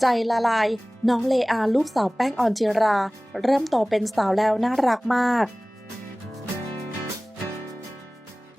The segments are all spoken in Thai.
ใจละลาย น้องเลอาลูกสาวแป้งออนจิรา เริ่มโตเป็นสาวแล้วน่ารักมาก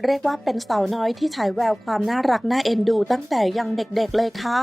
เรียกว่าเป็นสาวน้อยที่ฉายแววความน่ารักน่าเอ็นดูตั้งแต่ยังเด็กๆเลยค่ะ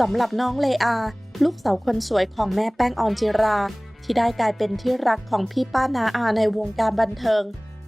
สำหรับน้องเลอา ลูกสาวคนสวยของแม่แป้งออนจิรา ที่ได้กลายเป็นที่รักของพี่ป้านาอาในวงการบันเทิง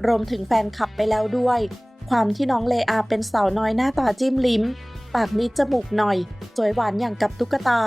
รวมถึงแฟนคลับไปแล้วด้วย ความที่น้องเลอาเป็นสาวน้อยหน้าตาจิ้มลิ้ม ปากนิดจมูกหน่อย สวยหวานอย่างกับตุ๊กตา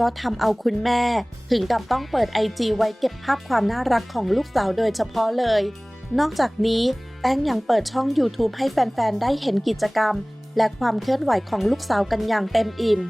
ก็ทำเอาคุณแม่ ถึงกับต้องเปิดไอจีไว้เก็บภาพความน่ารักของลูกสาวโดยเฉพาะเลย นอกจากนี้แป้งยังเปิดช่อง YouTube ให้แฟน ๆ ได้เห็นกิจกรรม และความเคลื่อนไหวของลูกสาวกันอย่างเต็มอิ่ม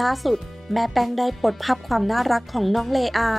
ล่าสุด แม่แป้งได้โพสภาพความน่ารักของน้องเลอา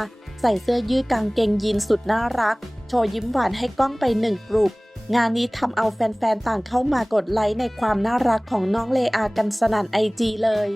ใส่เสื้อยืดกางเกงยีนสุดน่ารัก โชว์ยิ้มหวานให้กล้องไปหนึ่งกลุ่มงานนี้ทำเอาแฟนๆ ต่างเข้ามากดไลค์ในความน่ารักของน้องเลอากันสนั่นไอจีเลย